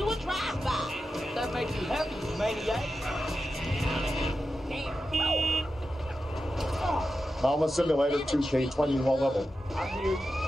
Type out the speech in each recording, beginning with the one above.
do a drive-by. That makes you happy, you maniac. Mama Simulator 2K21 level.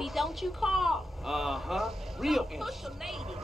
Me, don't you, Carl? Uh-huh. Real Push a lady.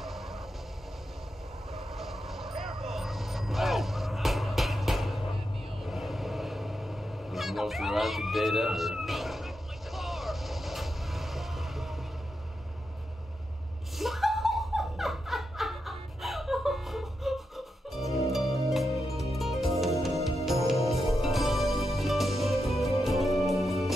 This is the most romantic date ever.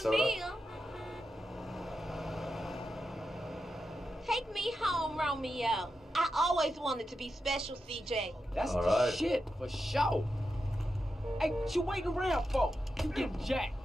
Soda? meal. Take me home, Romeo. I always wanted to be special, CJ. That's All the right. shit for sure. Hey, what you waiting around for? You getting jacked.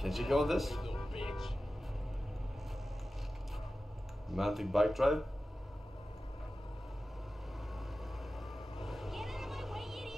Can she go on this? Little bitch. Romantic bike drive?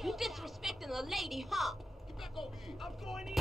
You disrespecting a lady, huh? Get back over here. I'm going in.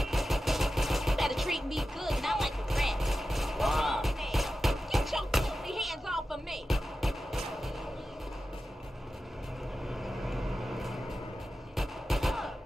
You better treat me good, not like a rat. Wow. Come on, man. Get your filthy hands off of me.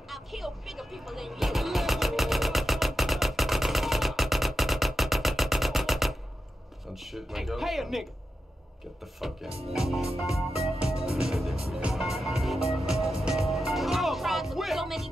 I'll kill bigger people than you. Don't my Hey, girlfriend. pay a nigga. Get the fuck in. Oh, Tried so many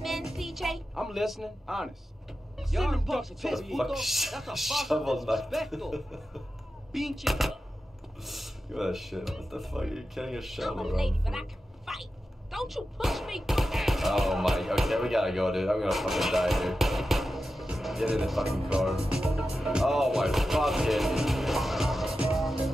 men, CJ. I'm listening, honest. Send them fucking bucks to piss us, me Fuck, puto. That's a shovel false back. disrespectful. Pinche. Give that shit. What the fuck? You're killing a I'm a lady, but? I can fight. Don't you push me. Oh my. Okay, we gotta go, dude. I'm gonna fucking die here. Get in the fucking car. Oh my fucking.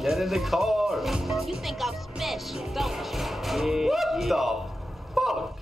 Get in the car. You think I'm special, don't you? Yeah, What yeah. the fuck?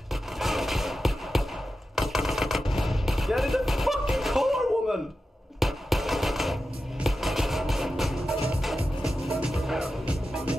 Get in the fucking car, woman.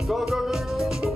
Go, go, go, go, go.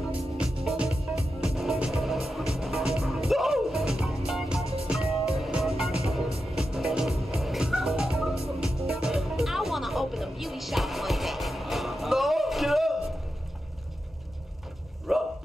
No! I want to open a beauty shop one day. No! Get up! Run!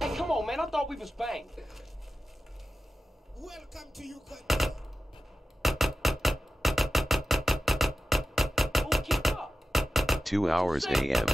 Hey, come on, man. I thought we was banged. Welcome to Uganda. Who keep up? 2 hours AM.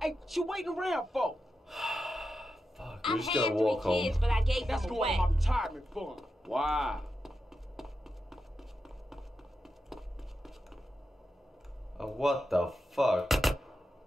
Hey, what you waiting around for? Fuck, I we're just had gonna three walk home. kids, but I gave That's them going away. on my retirement fund. Wow. Oh, what the fuck?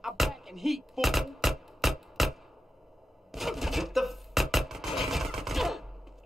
I'm back in heat, fool. Get the.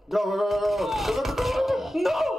Go, go, go, go, go, go, go, go, go, go. No!